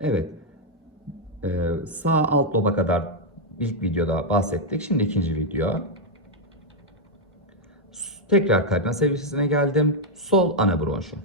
Evet. Ee, sağ alt loba kadar ilk videoda bahsettik. Şimdi ikinci video. Tekrar kalbin seviyesine geldim. Sol ana bronşum.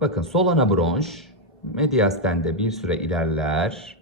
Bakın sol ana bronş mediasten bir süre ilerler.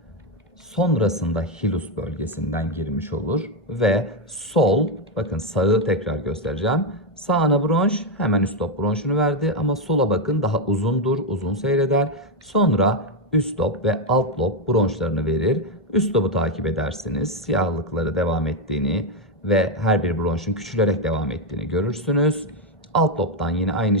Sonrasında hilus bölgesinden girmiş olur ve sol bakın sağı tekrar göstereceğim. Sağ ana bronş hemen üst lob bronşunu verdi ama sola bakın daha uzundur, uzun seyreder. Sonra üst lob ve alt lob bronşlarını verir. Üst lobu takip edersiniz. Siyahlıkları devam ettiğini ve her bir bronşun küçülerek devam ettiğini görürsünüz. Alt lobdan yine aynı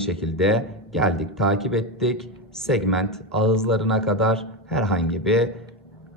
şekilde geldik, takip ettik. Segment ağızlarına kadar herhangi bir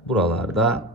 buralarda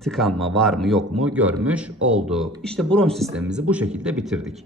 tıkanma var mı yok mu görmüş olduk. İşte bronş sistemimizi bu şekilde bitirdik.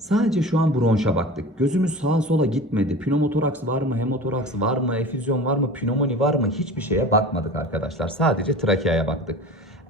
Sadece şu an bronşa baktık. Gözümüz sağa sola gitmedi. Pneumotoraks var mı, hemotoraks var mı, efüzyon var mı, pnömoni var mı hiçbir şeye bakmadık arkadaşlar. Sadece trakeaya baktık.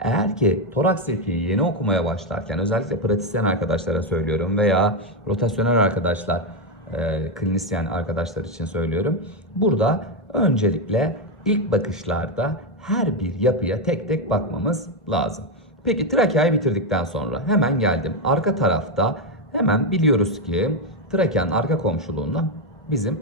Eğer ki toraks ilkeyi yeni okumaya başlarken özellikle pratisyen arkadaşlara söylüyorum veya rotasyonel arkadaşlar, e, klinisyen arkadaşlar için söylüyorum. Burada öncelikle ilk bakışlarda her bir yapıya tek tek bakmamız lazım. Peki trakeayı bitirdikten sonra hemen geldim. Arka tarafta hemen biliyoruz ki trakeanın arka komşuluğunda bizim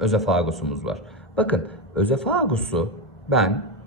özefagusumuz var. Bakın özefagusu ben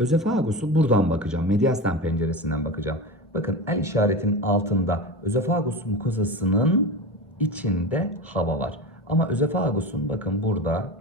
Özefagusu buradan bakacağım. Mediastin penceresinden bakacağım. Bakın el işaretinin altında özefagus mukozasının içinde hava var. Ama özefagusun bakın burada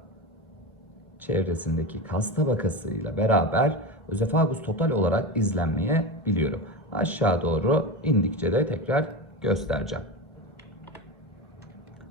çevresindeki kas tabakasıyla beraber özefagus total olarak izlenmeye biliyorum. Aşağı doğru indikçe de tekrar göstereceğim.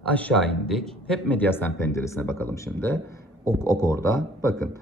Aşağı indik. Hep mediastin penceresine bakalım şimdi. Ok, ok orada. Bakın.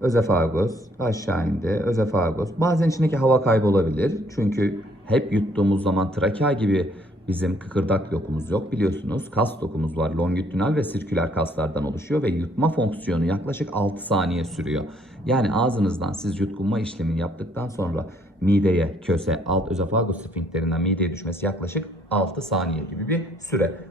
Özefagus aşağı indi. Özefagus. Bazen içindeki hava kaybı olabilir. Çünkü hep yuttuğumuz zaman trakea gibi bizim kıkırdak dokumuz yok biliyorsunuz. Kas dokumuz var. Longitudinal ve sirküler kaslardan oluşuyor ve yutma fonksiyonu yaklaşık 6 saniye sürüyor. Yani ağzınızdan siz yutkunma işlemini yaptıktan sonra mideye, köse, alt özefagus sfinkterinden mideye düşmesi yaklaşık 6 saniye gibi bir süre.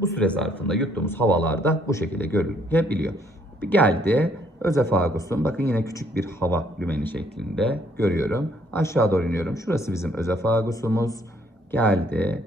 Bu süre zarfında yuttuğumuz havalarda bu şekilde görülebiliyor. Bir geldi özefagusun bakın yine küçük bir hava lümeni şeklinde görüyorum. Aşağı doğru iniyorum. Şurası bizim özefagusumuz. Geldi.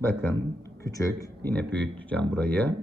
Bakın küçük. Yine büyüteceğim burayı.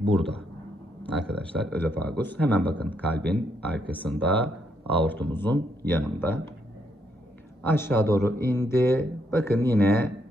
Burada. Arkadaşlar özefagus. Hemen bakın kalbin arkasında aortumuzun yanında. Aşağı doğru indi. Bakın yine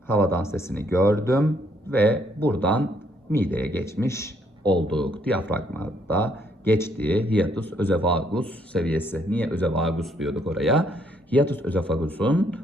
havadan sesini gördüm ve buradan mideye geçmiş olduk. Diyafragmada geçtiği hiatus özefagus seviyesi. Niye özefagus diyorduk oraya? Hiatus özefagusun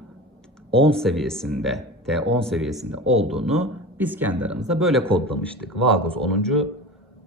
10 seviyesinde, T10 seviyesinde olduğunu biz kendi aramızda böyle kodlamıştık. Vagus 10.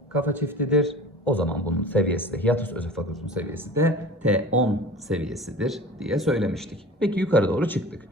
kafa çiftidir. O zaman bunun seviyesi de hiatus özefagusun seviyesi de T10 seviyesidir diye söylemiştik. Peki yukarı doğru çıktık.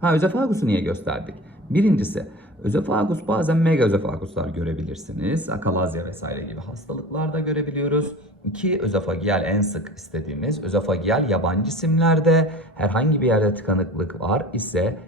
Ha özefagusu niye gösterdik? Birincisi özefagus bazen mega özefaguslar görebilirsiniz. Akalazya vesaire gibi hastalıklarda görebiliyoruz. İki özefagiyal en sık istediğimiz özefagiyal yabancı simlerde herhangi bir yerde tıkanıklık var ise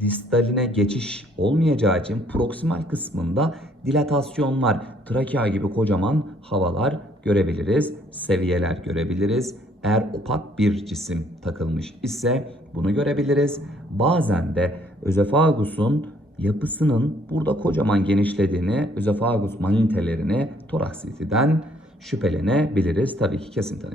distaline geçiş olmayacağı için proksimal kısmında dilatasyonlar, trakea gibi kocaman havalar görebiliriz, seviyeler görebiliriz. Eğer opak bir cisim takılmış ise bunu görebiliriz. Bazen de özefagusun yapısının burada kocaman genişlediğini, özefagus manintelerini toraksitiden şüphelenebiliriz. Tabii ki kesin tanı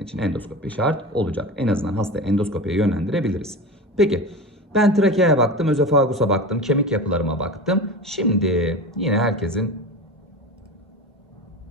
için endoskopi şart olacak. En azından hasta endoskopiye yönlendirebiliriz. Peki ben trakeaya baktım, özefagusa baktım, kemik yapılarıma baktım. Şimdi yine herkesin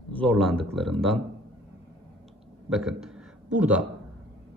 zorlandıklarından bakın burada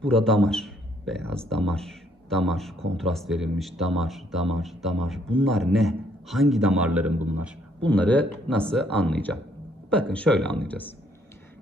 burada damar, beyaz damar, damar, kontrast verilmiş damar, damar, damar. Bunlar ne? Hangi damarların bunlar? Bunları nasıl anlayacağım? Bakın şöyle anlayacağız.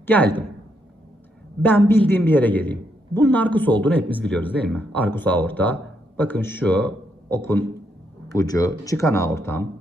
Geldim. Ben bildiğim bir yere geleyim. Bunun arkus olduğunu hepimiz biliyoruz değil mi? Arkus aorta. Bakın şu okun ucu çıkan aortam.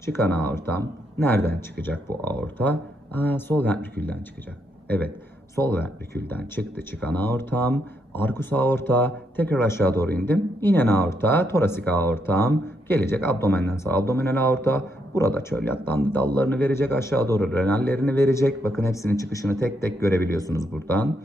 Çıkan aortam. Nereden çıkacak bu aorta? Aa, sol ventrikülden çıkacak. Evet. Sol ventrikülden çıktı çıkan aortam. Arkus aorta. Tekrar aşağı doğru indim. İnen aorta. Torasik aortam. Gelecek abdomenden sağ abdominal aorta. burada çölyaktan dallarını verecek aşağı doğru renallerini verecek. Bakın hepsinin çıkışını tek tek görebiliyorsunuz buradan.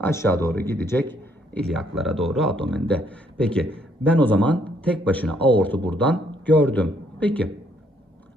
Aşağı doğru gidecek ilyaklara doğru abdomende. Peki ben o zaman tek başına aortu buradan gördüm. Peki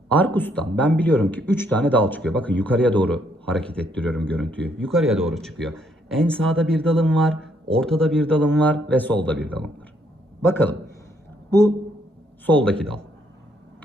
Arkus'tan ben biliyorum ki 3 tane dal çıkıyor. Bakın yukarıya doğru hareket ettiriyorum görüntüyü. Yukarıya doğru çıkıyor. En sağda bir dalım var, ortada bir dalım var ve solda bir dalım var. Bakalım. Bu soldaki dal.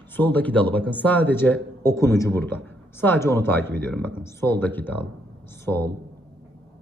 Soldaki dalı bakın sadece okun ucu burada. Sadece onu takip ediyorum bakın. Soldaki dal, sol.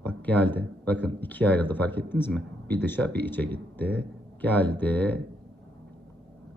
Bak geldi. Bakın ikiye ayrıldı fark ettiniz mi? Bir dışa bir içe gitti. Geldi.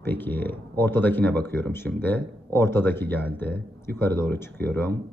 Peki ortadakine bakıyorum şimdi. Ortadaki geldi. Yukarı doğru çıkıyorum.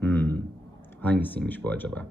Hmm. Hangisiymiş bu acaba?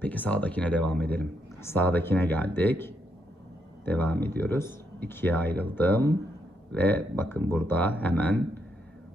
Peki sağdakine devam edelim. Sağdakine geldik. Devam ediyoruz. İkiye ayrıldım. Ve bakın burada hemen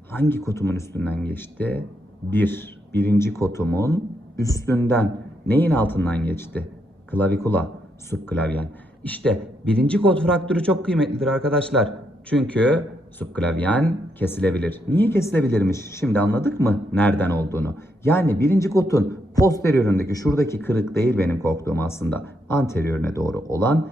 hangi kotumun üstünden geçti? Bir. Birinci kotumun üstünden. Neyin altından geçti? Klavikula, subklavyen. İşte birinci kod fraktürü çok kıymetlidir arkadaşlar. Çünkü subklavyen kesilebilir. Niye kesilebilirmiş? Şimdi anladık mı nereden olduğunu? Yani birinci kotun posteriorundaki şuradaki kırık değil benim korktuğum aslında. Anteriorine doğru olan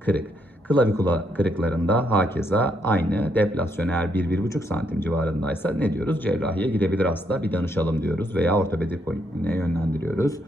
kırık. Klavikula kırıklarında hakeza aynı deplasyon eğer 1-1,5 santim civarındaysa ne diyoruz? Cerrahiye gidebilir hasta bir danışalım diyoruz veya ortopedi polikliniğe yönlendiriyoruz.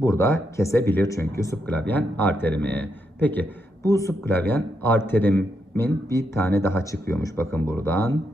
Burada kesebilir çünkü subklavyen arterimi. Peki bu subklavyen arterimin bir tane daha çıkıyormuş bakın buradan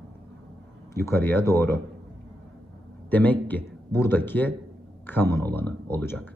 yukarıya doğru. Demek ki buradaki common olanı olacak.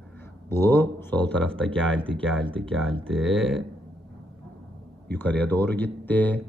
Bu sol tarafta geldi geldi geldi. Yukarıya doğru gitti.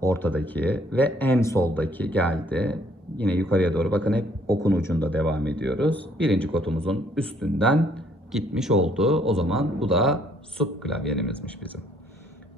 Ortadaki ve en soldaki geldi. Yine yukarıya doğru bakın hep okun ucunda devam ediyoruz. Birinci kotumuzun üstünden gitmiş oldu. O zaman bu da subklavyenimizmiş bizim.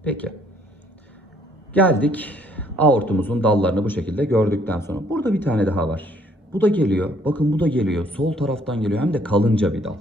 Peki. Geldik aortumuzun dallarını bu şekilde gördükten sonra. Burada bir tane daha var. Bu da geliyor. Bakın bu da geliyor. Sol taraftan geliyor. Hem de kalınca bir dal.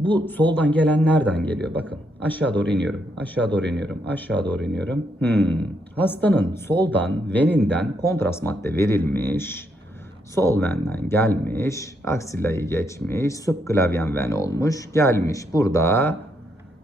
Bu soldan gelen nereden geliyor? Bakın aşağı doğru iniyorum. Aşağı doğru iniyorum. Aşağı doğru iniyorum. Hmm. Hastanın soldan veninden kontrast madde verilmiş. Sol venden gelmiş. Aksillayı geçmiş. Subklavyen ven olmuş. Gelmiş burada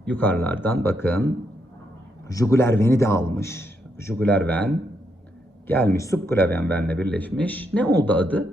yukarılardan bakın jugular veni de almış. Jugular ven gelmiş subklavyen venle birleşmiş. Ne oldu adı?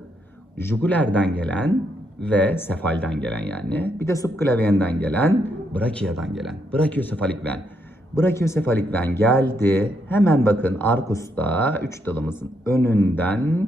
Jugulerden gelen ve sefalden gelen yani. Bir de subklavyenden gelen, brakiyadan gelen. Brakiosefalik ven. Brakiosefalik ven geldi. Hemen bakın arkusta üç dalımızın önünden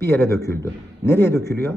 bir yere döküldü. Nereye dökülüyor?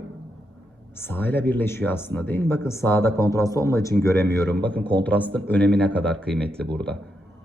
Sağ birleşiyor aslında değil mi? Bakın sağda kontrast olmadığı için göremiyorum. Bakın kontrastın önemi ne kadar kıymetli burada.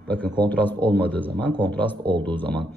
Bakın kontrast olmadığı zaman, kontrast olduğu zaman.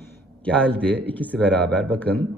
Geldi ikisi beraber bakın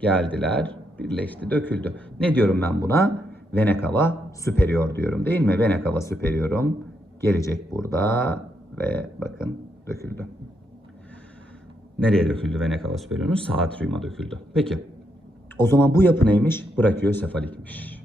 geldiler, birleşti, döküldü. Ne diyorum ben buna? Vena cava superior diyorum değil mi? Vena cava superiorum gelecek burada ve bakın döküldü. Nereye döküldü vena cava superiorumuz? Sağ atriuma döküldü. Peki. O zaman bu yapı neymiş? Brakiosefalikmiş.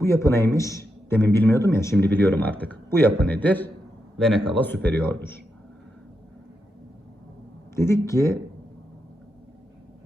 Bu yapı neymiş? Demin bilmiyordum ya, şimdi biliyorum artık. Bu yapı nedir? Vena cava superiordur. Dedik ki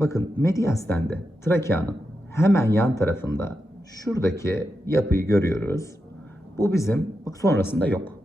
bakın mediastende trakeanın hemen yan tarafında şuradaki yapıyı görüyoruz. Bu bizim bak sonrasında yok.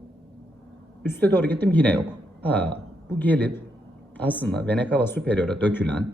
Üste doğru gittim yine yok. Aa, bu gelip aslında vena cava superior'a dökülen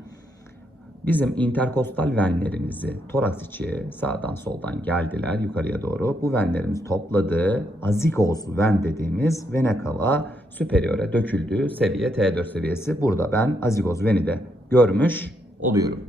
bizim interkostal venlerimizi toraks içi sağdan soldan geldiler yukarıya doğru. Bu venlerimiz topladı. Azigoz ven dediğimiz vena cava superior'a döküldüğü seviye T4 seviyesi. Burada ben azigoz veni de görmüş oluyorum.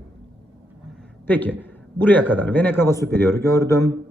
Peki buraya kadar vena cava superior'u gördüm.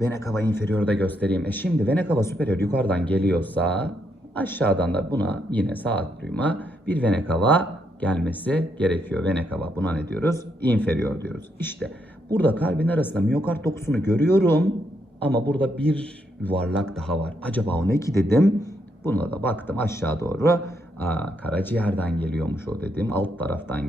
Vena cava inferior'u da göstereyim. E şimdi vena cava superior yukarıdan geliyorsa aşağıdan da buna yine sağ atriuma bir vena cava gelmesi gerekiyor. Vena cava buna ne diyoruz? Inferior diyoruz. İşte burada kalbin arasında miyokard dokusunu görüyorum ama burada bir yuvarlak daha var. Acaba o ne ki dedim. Buna da baktım aşağı doğru. Aa, karaciğerden geliyormuş o dedim. Alt taraftan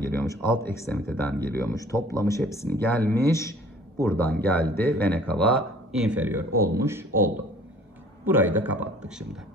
geliyormuş. Alt ekstremiteden geliyormuş. Toplamış hepsini gelmiş. Buradan geldi. Vena cava inferior olmuş oldu. Burayı da kapattık şimdi.